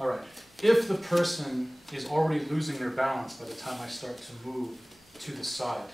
All right. If the person is already losing their balance by the time I start to move to the side,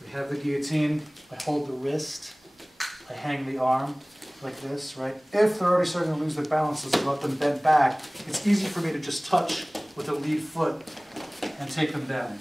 we have the guillotine, I hold the wrist, I hang the arm like this, right? If they're already starting to lose their balance as I let them bent back, it's easy for me to just touch with the lead foot and take them down.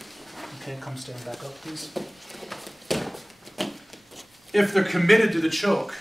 Okay, come stand back up, please. If they're committed to the choke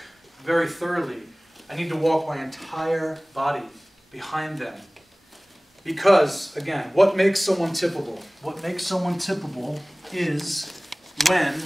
very thoroughly, I need to walk my entire body behind them. Because, again, what makes someone tippable? What makes someone tippable is when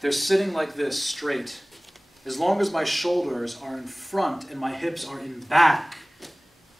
they're sitting like this, straight. As long as my shoulders are in front and my hips are in back,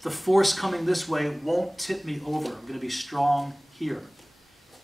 the force coming this way won't tip me over. I'm going to be strong here.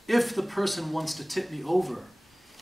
If the person wants to tip me over,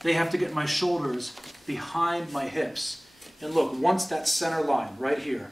they have to get my shoulders behind my hips. And look, once that center line right here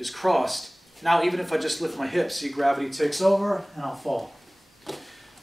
is crossed, now even if I just lift my hips, see gravity takes over and I'll fall.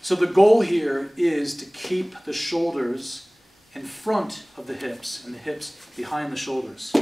So the goal here is to keep the shoulders in front of the hips and the hips behind the shoulders.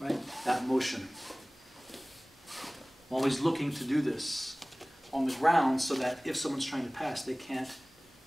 Right? That motion. I'm always looking to do this on the ground so that if someone's trying to pass, they can't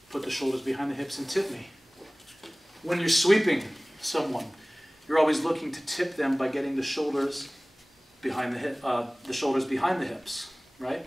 put the shoulders behind the hips and tip me. When you're sweeping someone, you're always looking to tip them by getting the shoulders behind the hip, uh, the shoulders behind the hips, right?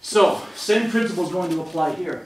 So, same principle is going to apply here.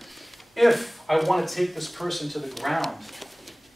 If I want to take this person to the ground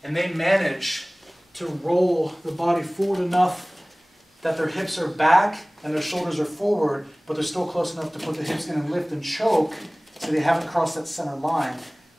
and they manage to roll the body forward enough that their hips are back and their shoulders are forward, but they're still close enough to put the hips in and lift and choke so they haven't crossed that center line,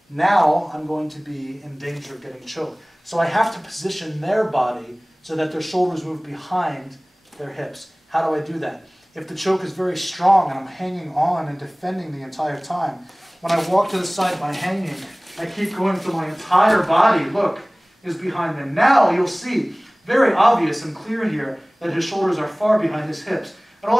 now I'm going to be in danger of getting choked. So I have to position their body so that their shoulders move behind their hips. How do I do that? If the choke is very strong and I'm hanging on and defending the entire time, when I walk to the side by hanging, I keep going through my entire body, look, is behind them. Now you'll see, very obvious and clear here, that his shoulders are far behind his hips. And all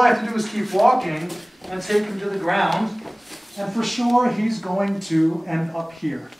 I have to do is keep walking and take him to the ground, and for sure he's going to end up here.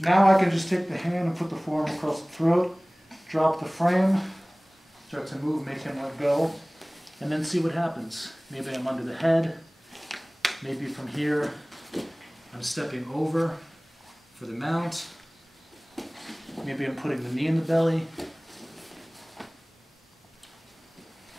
Now I can just take the hand and put the forearm across the throat, drop the frame, start to move, make him let go, and then see what happens. Maybe I'm under the head, maybe from here I'm stepping over for the mount, maybe I'm putting the knee in the belly,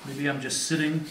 maybe I'm just sitting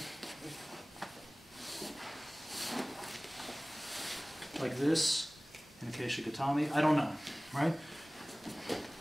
like this in Kesa Gatame. I don't know, right?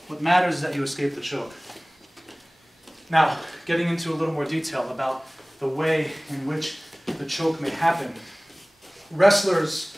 What matters is that you escape the choke. Now, getting into a little more detail about the way in which the choke may happen. Wrestlers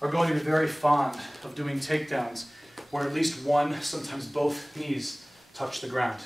are going to be very fond of doing takedowns where at least one, sometimes both knees touch the ground.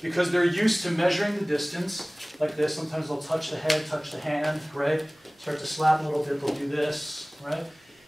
Because they're used to measuring the distance like this. Sometimes they'll touch the head, touch the hand, right? Start to slap a little bit, they'll do this, right?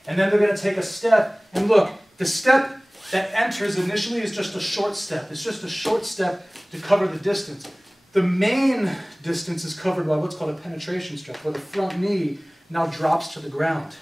And then they're going to take a step. And look, the step that enters initially is just a short step. It's just a short step to cover the distance. The main distance is covered by what's called a penetration step, where the front knee now drops to the ground.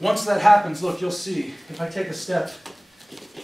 Once that happens, look, you'll see, if I take a step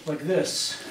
like this,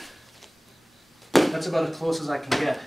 that's about as close as I can get.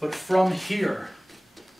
But from here,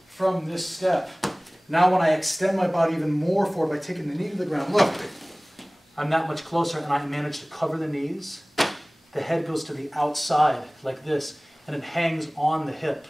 from this step, now when I extend my body even more forward by taking the knee to the ground, look, I'm that much closer and I manage to cover the knees. The head goes to the outside like this and it hangs on the hip.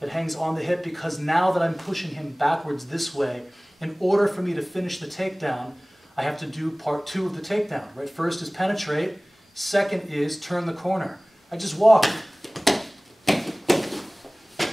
It hangs on the hip because now that I'm pushing him backwards this way, in order for me to finish the takedown, I have to do part two of the takedown, right? First is penetrate, second is turn the corner. I just walk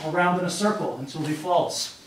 around in a circle until he falls.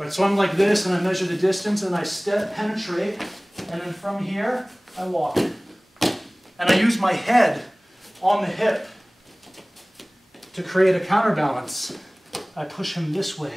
Right, so I'm like this, and I measure the distance, and I step, penetrate, and then from here, I walk. And I use my head on the hip to create a counterbalance. I push him this way,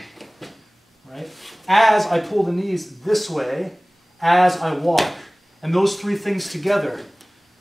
right? As I pull the knees this way, as I walk. And those three things together,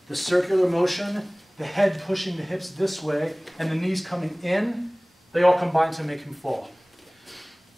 the circular motion, the head pushing the hips this way, and the knees coming in, they all combine to make him fall.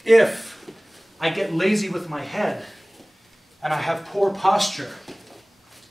If I get lazy with my head, and I have poor posture,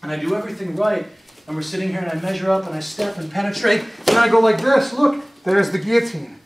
and I do everything right, and we're sitting here and I measure up and I step and penetrate, and I go like this, look, there's the guillotine.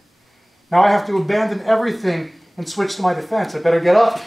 Now I have to abandon everything and switch to my defense. I better get up.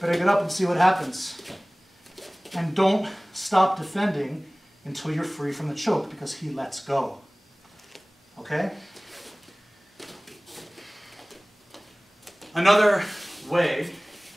Better get up and see what happens. And don't stop defending until you're free from the choke because he lets go. Okay? Another way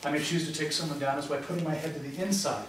I may choose to take someone down is by putting my head to the inside.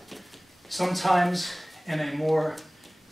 Sometimes in a more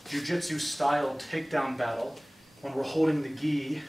jujitsu style takedown battle, when we're holding the gi,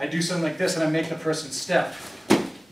I do something like this and I make the person step.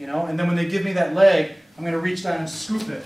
You know, and then when they give me that leg, I'm going to reach down and scoop it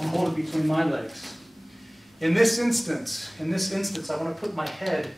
and hold it between my legs. In this instance, in this instance, I want to put my head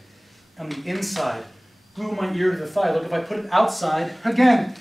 on the inside, glue my ear to the thigh. Look, if I put it outside, again,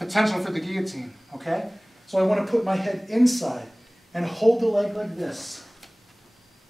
potential for the guillotine, okay? So I want to put my head inside and hold the leg like this.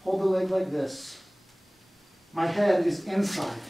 Hold the leg like this. My head is inside,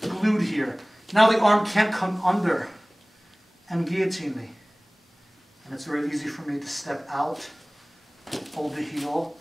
glued here. Now the arm can't come under and guillotine me. And it's very easy for me to step out, hold the heel,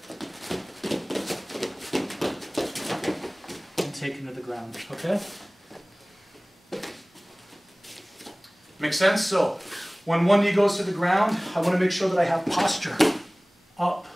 and take him to the ground, okay? Make sense? So, when one knee goes to the ground, I want to make sure that I have posture up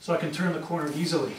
so I can turn the corner easily.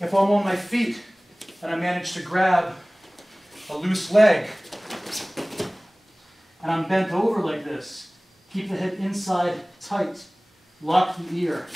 If I'm on my feet and I manage to grab a loose leg and I'm bent over like this, keep the head inside tight, lock the ear.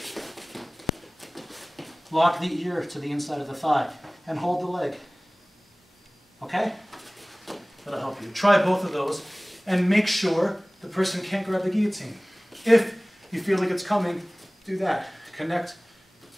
Lock the ear to the inside of the thigh and hold the leg. Okay? That'll help you. Try both of those and make sure the person can't grab the guillotine. If you feel like it's coming, do that. Connect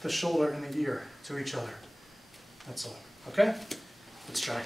the shoulder and the ear to each other. That's all. Okay? Let's try.